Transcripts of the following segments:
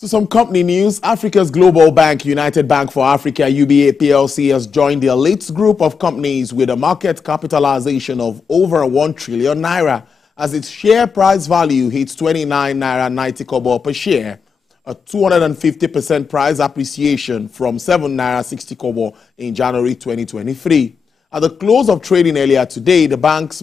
To some company news, Africa's global bank, United Bank for Africa, UBA PLC, has joined the elite group of companies with a market capitalization of over 1 trillion naira as its share price value hits 29 naira 90 kobo per share, a 250% price appreciation from 7 naira 60 kobo in January 2023. At the close of trading earlier today, the bank's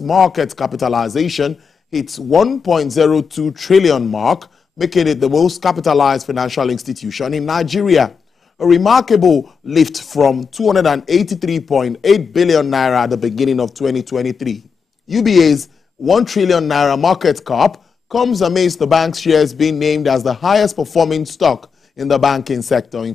market capitalization hits 1.02 trillion mark, making it the most capitalized financial institution in Nigeria. A remarkable lift from 283.8 billion naira at the beginning of 2023. UBA's 1 trillion naira market cap comes amidst the bank's shares being named as the highest performing stock in the banking sector in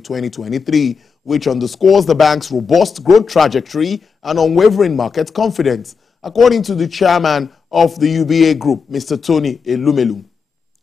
2023, which underscores the bank's robust growth trajectory and unwavering market confidence, according to the chairman of the UBA Group, Mr. Tony Elumelu.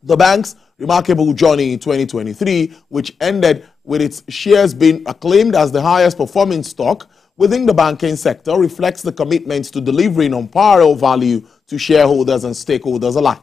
The bank's remarkable journey in 2023, which ended with its shares being acclaimed as the highest performing stock within the banking sector, reflects the commitment to delivering unparalleled value to shareholders and stakeholders alike.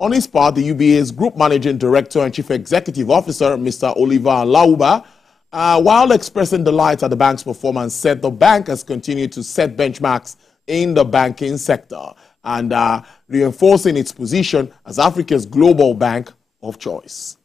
On his part, the UBA's Group Managing Director and Chief Executive Officer, Mr. Oliver Alawuba, uh, while expressing delight at the bank's performance, said the bank has continued to set benchmarks in the banking sector and uh, reinforcing its position as Africa's global bank of choice.